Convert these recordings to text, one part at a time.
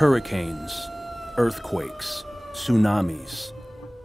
Hurricanes, earthquakes, tsunamis.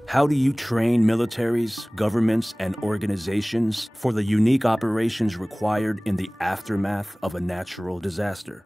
How do you train militaries, governments, and organizations for the unique operations required in the aftermath of a natural disaster?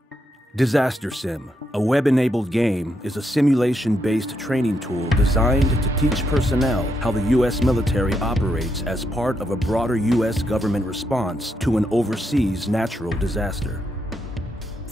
DisasterSim, a web enabled game, is a simulation based training tool designed to teach personnel how the U.S. military operates as part of a broader U.S. government response to an overseas natural disaster.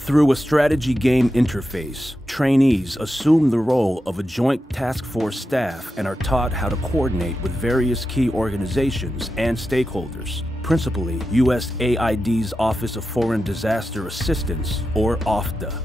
Through a strategy game interface, trainees assume the role of a joint task force staff and are taught how to coordinate with various key organizations and stakeholders, principally USAID's Office of Foreign Disaster Assistance, or OFDA.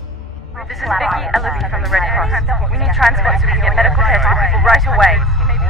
This is Vicky Ellerby from the Red Cross. We need transport so we can get medical care to the people right away.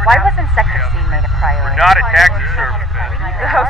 Why wasn't Sector C made a priority? We're not a taxi service.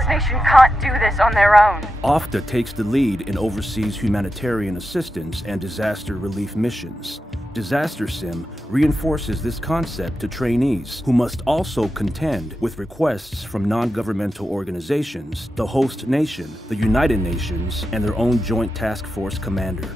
The nation can't do this on their own. OFDA takes the lead in overseas humanitarian assistance and disaster relief missions. DisasterSim reinforces this concept to trainees who must also contend with requests from non governmental organizations, the host nation, the United Nations, and their own Joint Task Force commander.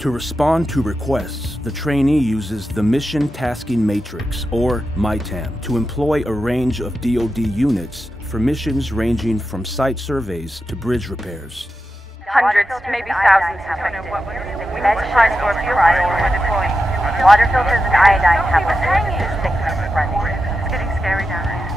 To respond to requests, the trainee uses the Mission Tasking Matrix, or MITAM, to employ a range of DoD units for missions ranging from site surveys to bridge repairs. Hundreds, maybe thousands affected. We need supplies for a field crew we're deploying. Water filters and iodine tablets this sickness spreading. It's getting scary down there.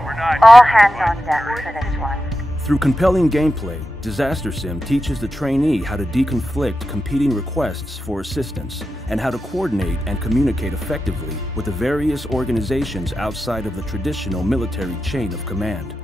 We're not. All hands on deck for this one. Through compelling gameplay, DisasterSim teaches the trainee how to deconflict competing requests for assistance and how to coordinate and communicate effectively with the various organizations outside of the traditional military chain of command.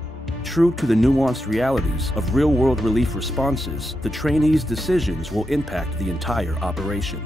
True to the nuanced realities of real world relief responses, the trainee's decisions will impact the entire operation.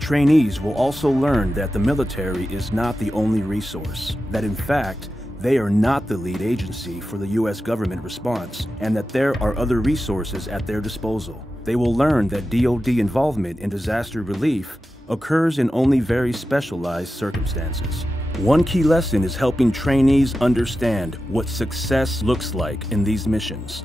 Trainees will also learn that the military is not the only resource, that in fact, they are not the lead agency for the U.S. government response, and that there are other resources at their disposal. They will learn that DoD involvement in disaster relief occurs in only very specialized circumstances. One key lesson is helping trainees understand what success looks like in these missions,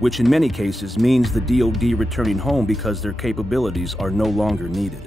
which in many cases means the DoD returning home because their capabilities are no longer needed.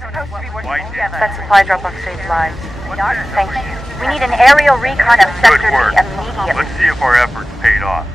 We're supposed to be working White. together. That supply drop-off saved lives. Thank you. We need an aerial recon of Good Sector work. D immediately. Let's see if our efforts paid off.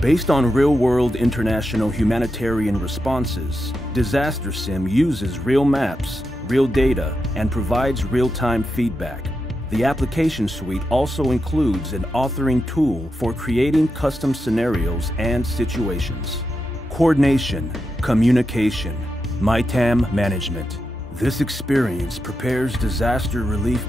Based on real world international humanitarian responses, DisasterSim uses real maps, real data, and provides real time feedback. The application suite also includes an authoring tool for creating custom scenarios and situations. Coordination, communication, MITAM management. This experience prepares disaster relief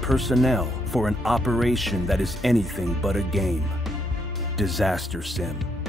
personnel for an operation that is anything but a game. DisasterSim.